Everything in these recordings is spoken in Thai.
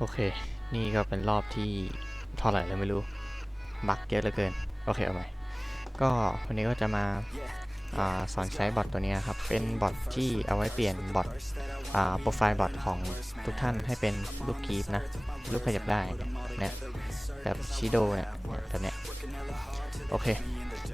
โอเค นี่ก็เป็นรอบที่เท่าไหร่แล้วไม่รู้ บักเยอะเหลือเกิน โอเคเอาใหม่ก็วันนี้ก็จะมาอสอนใช้บอทตัวนี้ครับ เป็นบอทที่เอาไว้เปลี่ยนบอทโปรไฟล์บอทของทุกท่านให้เป็นรูปกรีฟนะรูปขยับได้เนี่ยแบบชิโดเนี่ยแบบเนี้ยโอเค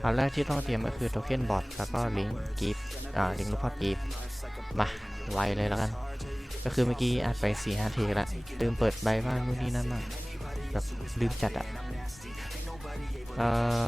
อันแรกที่ต้องเตรียมก็คือโทเค็นบอทแล้วก็ลิงก์กีฟลิงก์รูปภาพกีฟมาไวเลยแล้วกัน ก็คือเมื่อกี้อัดไป4ี่ห้าเทีแล้วลืมเปิดใบบ้างนู่นนี่นั่นบ้างแบบลืมจัดอะเอ่อ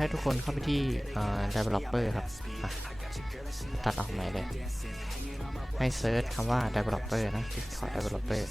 ให้ทุกคนเข้าไปที่เอ่า developer ครับตัดออกใหม่เลย ให้เซิร์ชคำว่า developer นะ Discord developer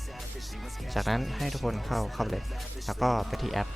จากนั้นให้ทุกคนเข้าเข้าไปเลย แล้วก็ไปที่แอป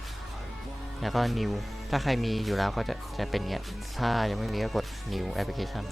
แล้วก็ new ถ้าใครมีอยู่แล้วก็จะจะเป็นเงี้ย ถ้ายังไม่มีก็กด new application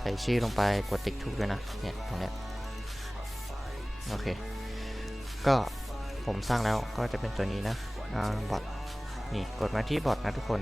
ใส่ชื่อลงไปกดติ๊กถูกด้วยนะ เนี่ย ตรงเนี้ย โอเค ก็ผมสร้างแล้วก็จะเป็นตัวนี้นะบอทนี่กดมาที่บอทนะทุกคน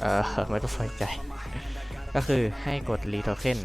เอ่อไม่ต้องใส่ใจ ก็คือให้กดรีโทเค็น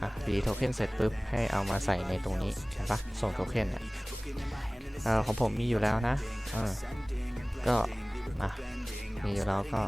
อะรีโทเค็นเสร็จปุ๊บให้เอามาใส่ในตรงนี้เห็นปะส่งโทเค็นเนี่ยเอ่อของผมมีอยู่แล้วนะเออก็อะมีอยู่แล้วก็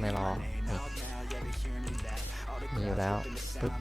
ไม่รอนี่ มีอยู่แล้วปุ๊บ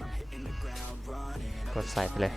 กดใส่ไปเลย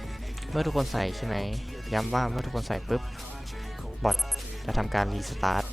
เมื่อทุกคนใส่ใช่ไหมย้ำว่าเมื่อทุกคนใส่ปุ๊บบอทจะทำการรีสตาร์ท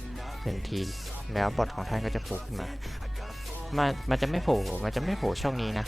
หนึ่งที แล้วบอทของท่านก็จะโผล่ขึ้นมามันมันจะไม่โผล่ มันจะไม่โผล่ช่องนี้นะ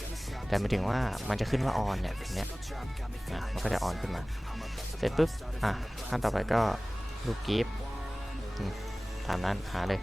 แต่หมายถึงว่ามันจะขึ้นว่าออนเนี่ยเนี้ยอะมันก็จะออนขึ้นมา เสร็จปุ๊บ อะ ขั้นต่อไปก็รูปกิฟต์ตามนั้นหาเลย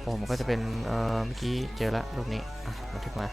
โอ้ผมก็จะเป็น เอ่อ เมื่อกี้เจอละรูปนี้ อะบันทึกมา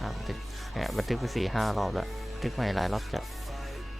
อะบันทึกเนี่ยบันทึกไปสี่ห้ารอบแล้วบันทึกใหม่หลายรอบจัด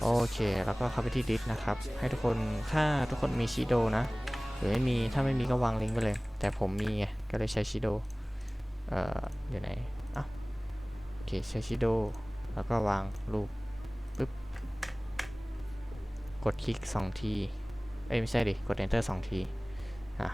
โอเค แล้วก็เข้าไปที่ดิสนะครับ ให้ทุกคนถ้าทุกคนมีชิโดนะหรือไม่มีถ้าไม่มีก็วางลิงก์ไปเลย แต่ผมมีไงก็เลยใช้ชิโดเอ่ออยู่ไหนอะโอเคใช้ชิโดแล้วก็วางรูปปึ๊บกดคลิก 2 ที เอ้ยไม่ใช่ดิ กด enter 2 ที อะ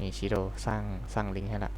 นี่ชิโดสร้างสร้างลิงก์ให้ละ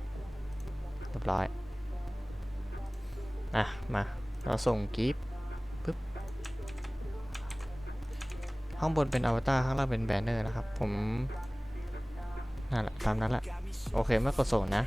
เรียบร้อย อะ มา เราส่งกิฟปึ๊บ ข้างบนเป็นอวตารข้างล่างเป็นแบนเนอร์นะครับ ผมนั่นแหละตามนั้นแหละ โอเคเมื่อกดส่งนะ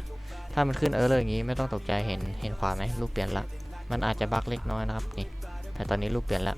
ถ้ามันขึ้นเออเลยอย่างนี้ไม่ต้องตกใจเห็นเห็นขวาไหมรูปเปลี่ยนละ มันอาจจะบั๊กเล็กน้อยนะครับนี่ แต่ตอนนี้รูปเปลี่ยนล้ว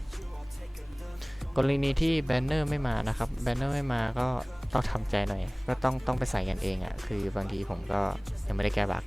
กรณีที่แบนเนอร์ไม่มานะครับแบนเนอร์ไม่มาก็ต้องทำใจหน่อย ก็ต้องต้องไปใส่กันเองอะ่ะคือบางทีผมก็ยังไม่ได้แก้บั๊ก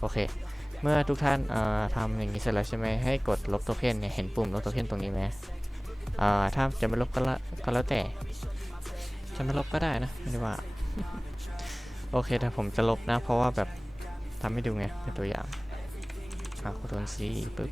โอเค เมื่อทุกท่านทำอย่างนี้เสร็จแล้วใช่ไหมให้กดลบโทเค็นเนี่ยเห็นปุ่มลบโทเค็นตรงนี้ไหมถ้าจะไม่ลบก็ละก็แล้วแต่จะไม่ลบก็ได้นะไม่ได้ว่า โอเคแต่ผมจะลบนะ เพราะว่าแบบทำให้ดูไงเป็นตัวอย่างอะกดโทนสีปึ๊บ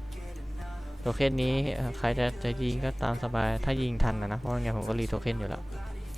โทเค็นนี้ใครจะจะยิงก็ตามสบายถ้ายิงทันนะนะเพราะว่าไงผมก็รีโทเค็นอยู่แล้ว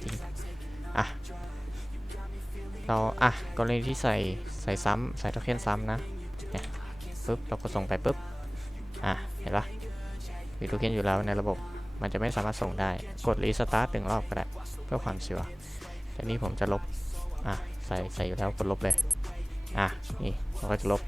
จริงอะ เราอะกรณีที่ใส่ใส่ซ้ำใส่โทเค็นซ้ำนะเนี่ยปึ๊บเราก็ส่งไปปึ๊บอะเห็นปะมีโทเค็นอยู่แล้วในระบบมันจะไม่สามารถส่งได้กดรีสตาร์ทหนึ่งรอบก็ได้เพื่อความชัวร์แต่นี่ผมจะลบอะใส่ใส่อยู่แล้วกดลบเลยอะนี่มันก็จะลบ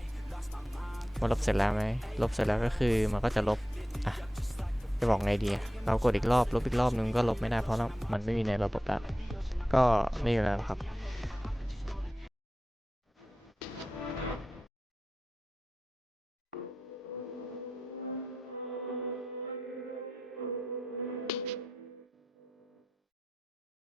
เมื่อลบเสร็จแล้วไหมลบเสร็จแล้วก็คือมันก็จะลบอะจะบอกไงดีเรากดอีกรอบลบอีกรอบนึงก็ลบไม่ได้เพราะมันไม่มีในระบบแล้วก็นี่แหละครับ